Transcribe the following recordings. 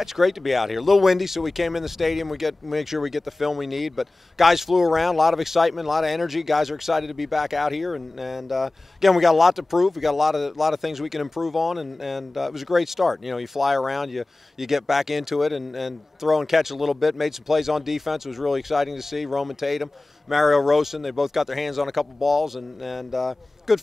It's great to be out here. A little windy, so we came in the stadium. We get make sure we get the film we need. But guys flew around, a lot of excitement, a lot of energy. Guys are excited to be back out here, and, and uh, again, we got a lot to prove. We got a lot of a lot of things we can improve on, and, and uh, it was a great start. You know, you fly around, you you get back into it, and, and throw and catch a little bit. Made some plays on defense. It was really exciting to see. Roman Tatum, Mario Rosen, they both got their hands on a couple balls, and and uh, good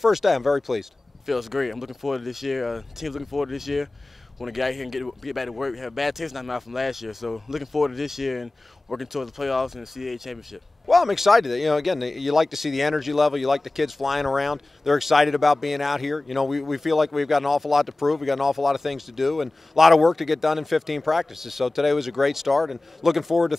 first day. I'm very pleased. Feels great. I'm looking forward to this year. Uh, team's looking forward to this year want to get out here and get, get back to work. We have a bad taste in our mouth from last year, so looking forward to this year and working towards the playoffs and the CAA championship. Well, I'm excited. You know, again, you like to see the energy level. You like the kids flying around. They're excited about being out here. You know, we, we feel like we've got an awful lot to prove. We've got an awful lot of things to do and a lot of work to get done in 15 practices. So today was a great start and looking forward to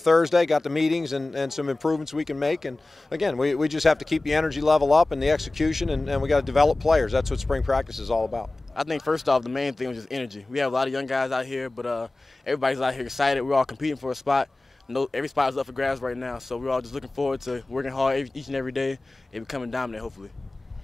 Thursday. Got the meetings and, and some improvements we can make. And again, we, we just have to keep the energy level up and the execution, and, and we got to develop players. That's what spring practice is all about. I think first off, the main thing was just energy. We have a lot of young guys out here, but uh, everybody's out here excited. We're all competing for a spot. No, every spot is up for grabs right now, so we're all just looking forward to working hard each and every day and becoming dominant, hopefully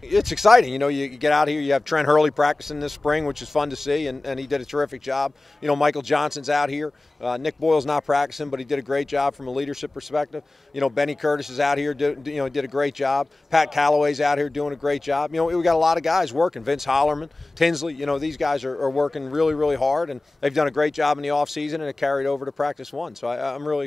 it's exciting. You know, you, get out here, you have Trent Hurley practicing this spring, which is fun to see, and, and he did a terrific job. You know, Michael Johnson's out here. Uh, Nick Boyle's not practicing, but he did a great job from a leadership perspective. You know, Benny Curtis is out here, do, you know, did a great job. Pat Callaway's out here doing a great job. You know, we got a lot of guys working. Vince Hollerman, Tinsley, you know, these guys are, are working really, really hard, and they've done a great job in the offseason, and it carried over to practice one. So I, I'm really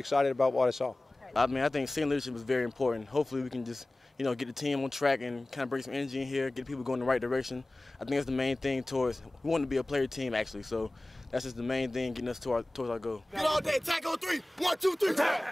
excited about what I saw. I mean, I think seeing leadership is very important. Hopefully, we can just – you know, get the team on track and kind of bring some energy in here, get people going in the right direction. I think that's the main thing towards, we want to be a player team actually, so that's just the main thing getting us to our, towards our goal. Get all day, tackle three, one, two, three, tag.